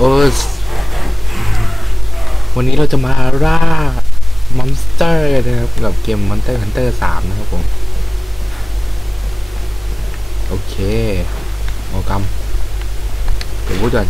เออวันนี้เราจะมาล่ามอนสเตอร์นะครับกับเกม Monster Hunter 3 นะครับผม โอเคเอากำเดี๋ยวพูดก่อน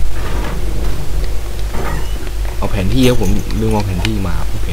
เอาแผนที่ครับผมลืมเอาแผนที่มา โอเค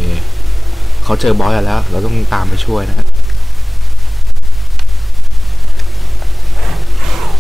เขาเจอบอสแล้ว เราต้องตามไปช่วยนะฮะ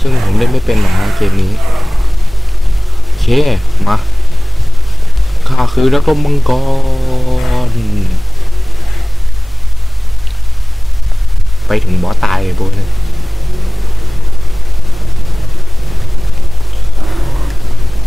ซึ่งผมเล่นไม่เป็นหรอกนะเกมนี้ เคมาข้าคือนักรบมังกร ไปถึงบอตายเลยโบเนี่ย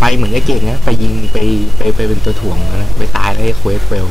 ไปเหมือนไอ้เก่งนะ ไปยิงไปไปไปเป็นตัวถ่วงนะไปตายแล้วไอ้เควสเฟล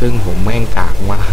ซึ่งผมแม่งกากมาก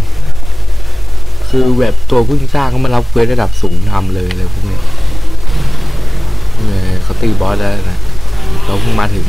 คือแบบตัวเพิ่งสร้างก็มารับเควสระดับสูงทำเลยเลยพวกนี้ เนี่ยเขาตีบอสแล้วนะเราเพิ่งมาถึง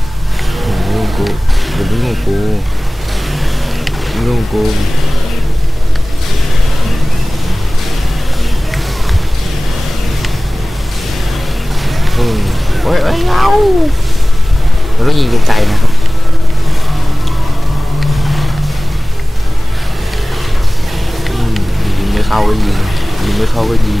ก็ยิงยิงไม่เข้าก็ยิง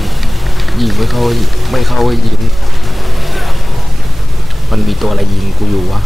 ยิงไม่เข้าไม่เข้าก็ยิง มันมีตัวอะไรยิงกูอยู่วะ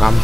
ครับ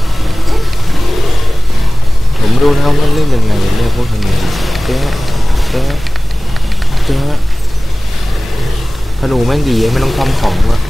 ผมดูนะว่าเล่นยังไงเล่นพวกธนูเจ๊เจ๊เจ๊ธนูแม่งดีไม่ต้องทำของวะ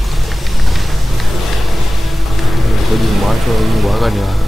ก็ยิงบอสช่วยยิงบอสก่อนดีกว่า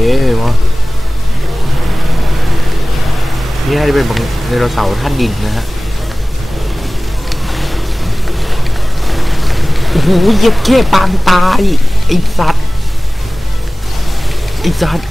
โอเคมานี่น่าจะเป็นบังไดโนเสาร์ท่านดินนะฮะโอ้โหเย็บเค้ปางตายไอ้สัตว์ไอ้สัตว์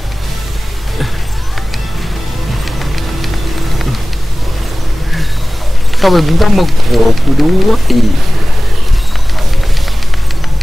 ทำไมมึงต้องมาโขกกูด้วย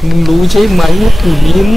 มึงรู้ใช่ไหมว่ากูยิ้ม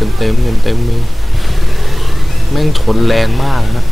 เต็มเต็มเต็มเต็มเลยแม่งชนแรงมากนะ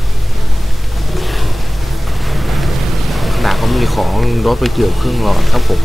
ขนาดเขามีของรถไปเกี่ยวครึ่งหลอดครับผม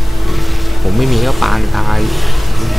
ผมไม่มีก็ปานตายอื้อ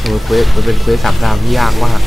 อโอ้ยเควสมันเป็นเควสสามดาวที่ยากมาก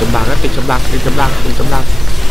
กำลังแล้วติดกำลังติดกำลังติดกำลัง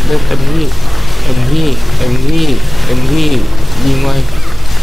เริ่มเต็มที่เต็มที่เต็มที่เต็มที่ยิงไว้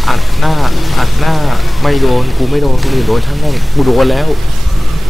อัดหน้า อัดหน้าไม่โดนกูไม่โดนคนอื่นโดนช่างแม่งกูโดนแล้ว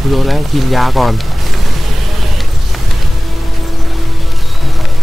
กูโดนแล้วกินยาก่อน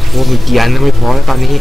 โอ้มีเกียร์นไม่พอแล้วตอนนี้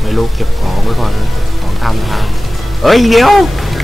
ไม่รู้เก็บของไว้ก่อนนะของทำทางเอ้ยเดี๋ยว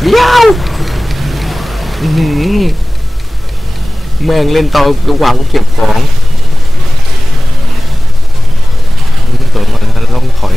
เดี๋ยว เมือแม่งเล่นต่อระหว่างกูเก็บของนี่ตัวมันต้องถอย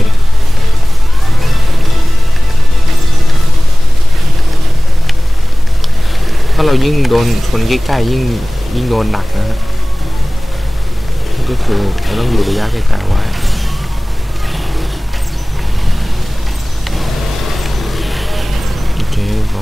ถ้าเรายิ่งโดนชนใกล้ๆยิ่งยิ่งโดนหนักนะฮะก็คือเราต้องอยู่ระยะไกลๆไว้ โอเคพอ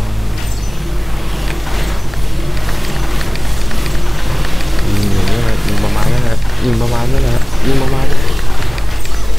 ยิงอย่างนี้แหละยิงประมาณนั้นแหละ ยิงประมาณนั้นแหละยิงประมาณ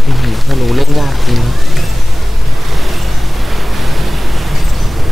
อื้อหือถ้าหนูเล่นยากจริงนะ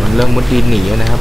มันเริ่มมุดดินหนีแล้วนะครับ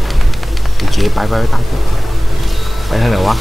โอเคไปไปไปตามกูไปทางไหนวะ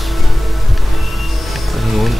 ไปทางนู้น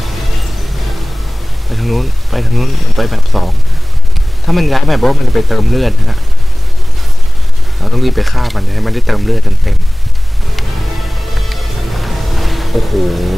ไปทางนู้นไปทางนู้นไปแบบสองถ้ามันย้ายแบบว่ามันจะไปเติมเลือดนะฮะเราต้องรีบไปฆ่ามันให้มันได้เติมเลือดเต็มๆโอ้โห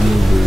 มึงดู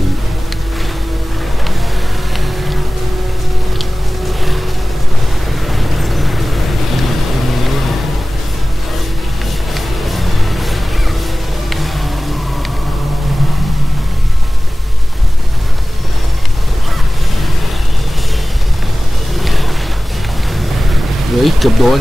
เกือบโดน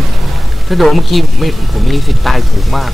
ถ้าโดนเมื่อกี้ไม่ผมมีสิทธิ์ตายถูกมาก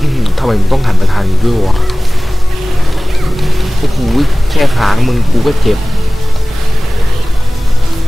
อือทำไมมึงต้องหันไปทางนี้ด้วยวะโอ้โหแค่หางมึงกูก็เจ็บ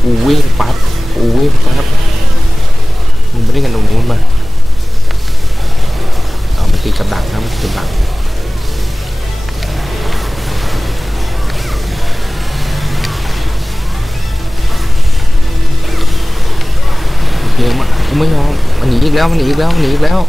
กูวิ่งปั๊บกูวิ่งปั๊บมึงไปเล่นกันตรงนู้นมา เอามาติดกับดักนะมันติดกับดัก โอเคมากูไม่ยอมมันหนีอีกแล้วมันหนีอีกแล้วมันหนีอีกแล้ว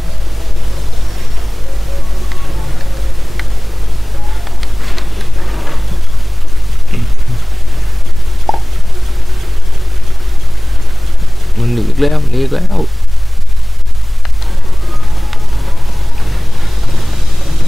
มันหนีอีกแล้วมันหนีอีกแล้ว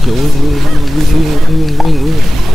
เดี๋ยววิ่งวิ่งวิ่งวิ่งวิ่งวิ่ง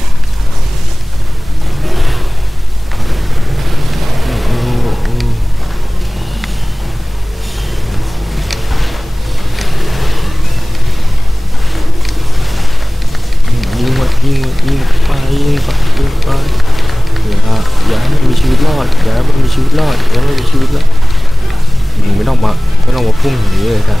พุ่งอย่างนี้เลยครับ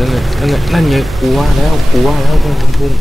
นั่นไงนั่นไงนั่นไงกูว่าแล้วกูว่าแล้วพุ่งพุ่ง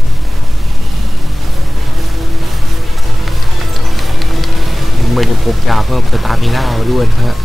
ไม่ได้พกยาเพิ่มสตาร์มิน่าด้วยนะฮะ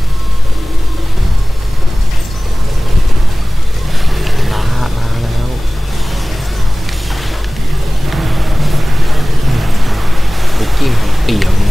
ลาลาแล้วไปกิ้งเตี่ยมง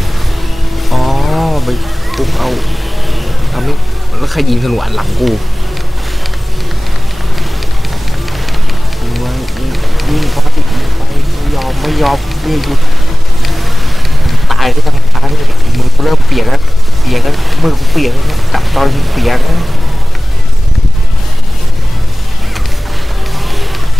ไปปุ๊บเอาทำให้แล้วใครยิงธนูอันหลังกูยิงว้ยิงยิงไปยิงไปไม่ยอมไม่ยอมยิงกูตายที่ทางตายมือกูเริ่มเปียกแล้วเปียกแล้วมือกูเปียกแล้วจับตอนเปียกแล้ว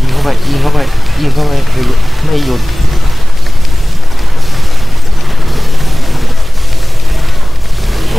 ยิงเข้าไปยิงเข้าไปยิงเข้าไปไม่หยุด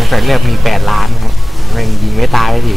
งสัยเลือกมีแปดล้านครับแม่งยิงไม่ตายดิ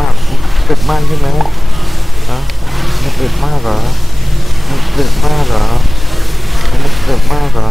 มากเกิดมากใช่ไหมฮะมันเกิดมากเหรอมันเกิดมากเหรอมันเกิดมากเหรอ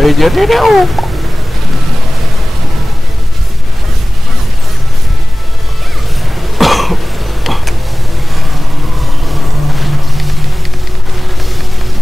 เฮ้ยเดี๋ยวเดี๋ยวเดี๋ยว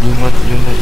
ยิงมันยิงมันไ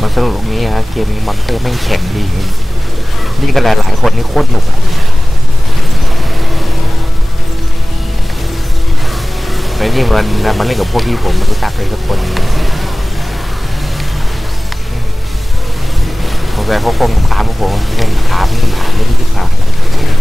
ม่ยอมครับอืมเมื่อไหร่มึงจะตายวะมึงแม่งแข็งแล้วเหลือเกินสนุกตรงนี้ฮะเกมนี้มอนเตอร์แม่แข็งดีนี่ก็หลายๆคนนี่โคตรหนุกอะแล้วยิ่มันมันเล่นกับพวกที่ผมรู้จักเลยสักคนสงสัยเขาคงถามผมเล่นถามถามนี่ที่ผ่าน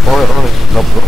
โอ้ยโอ้ยหลบหลบ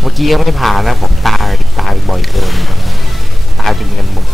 เมื่อกี้ยังไม่ผ่านนะผมตายตายบ่อยเกินตายเป็นเงินหมด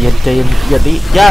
เย็นใจเย็นอย่าดิอย่า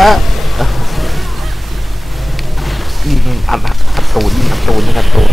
ยิงอัดอัดอัดตูนยิงอัดตูนยิงอัดตูน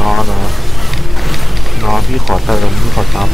นอนเหรอนอนพี่ขอเติมพี่ขอซ้ำ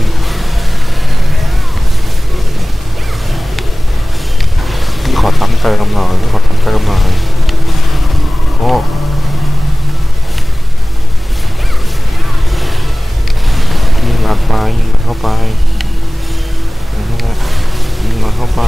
พี่ขอซ้ำเติมหน่อยพี่ขอซ้ำเติมหน่อยโอ้ยิงอัดไปยิงเข้าไป ยิงอัดเข้าไป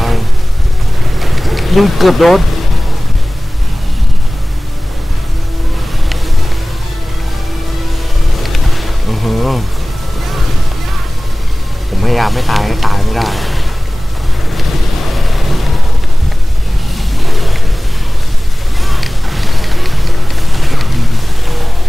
ยิงเกือบโดนอือหือผมพยายามไม่ตายก็ตายไม่ได้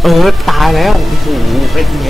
ยออตายแล้วโอ้โหเป็นไง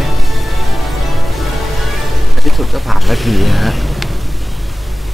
ในที่สุดก็ผ่านนาทีนะฮะ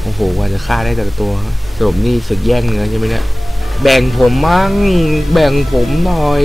โอ้โหกว่าจะฆ่าได้แต่ละตัวสรุปนี่ศึกแย่งเนื้อใช่ไหมเนี่ยแบ่งผมมั่ง แบ่งผมหน่อย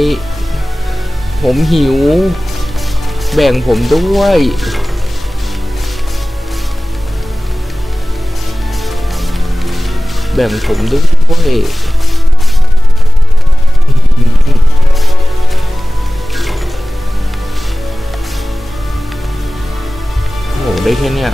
ผมหิว แบ่งผมด้วย แบ่งผมด้วยโอ้โหได้แค่เนี้ย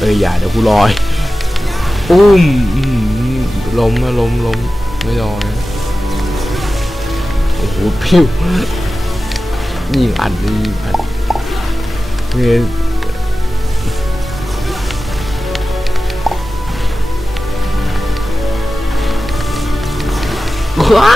เอ้ยอย่าเดี๋ยวกูลอยปุ้มล้มนะล้มล้มไม่ลอยโอ้โหพิวยิงอัดยิงอัดเนี่ยว้า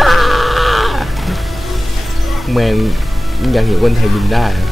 แมงอยากเห็นคนไทยบินได้นะ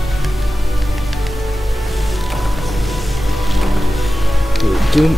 จุ้ม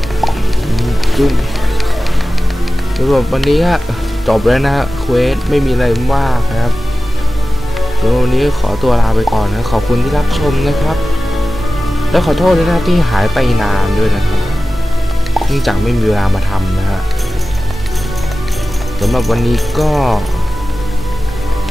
จุ้มสำหรับวันนี้ก็จบแล้วนะเควสไม่มีอะไรมากนะครับเดี๋ยววันนี้ขอตัวลาไปก่อนนะขอบคุณที่รับชมนะครับ แล้วขอโทษด้วยนะที่หายไปนานด้วยนะครับเนื่องจากไม่มีเวลามาทำนะฮะสำหรับวันนี้ก็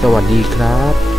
สวัสดีครับ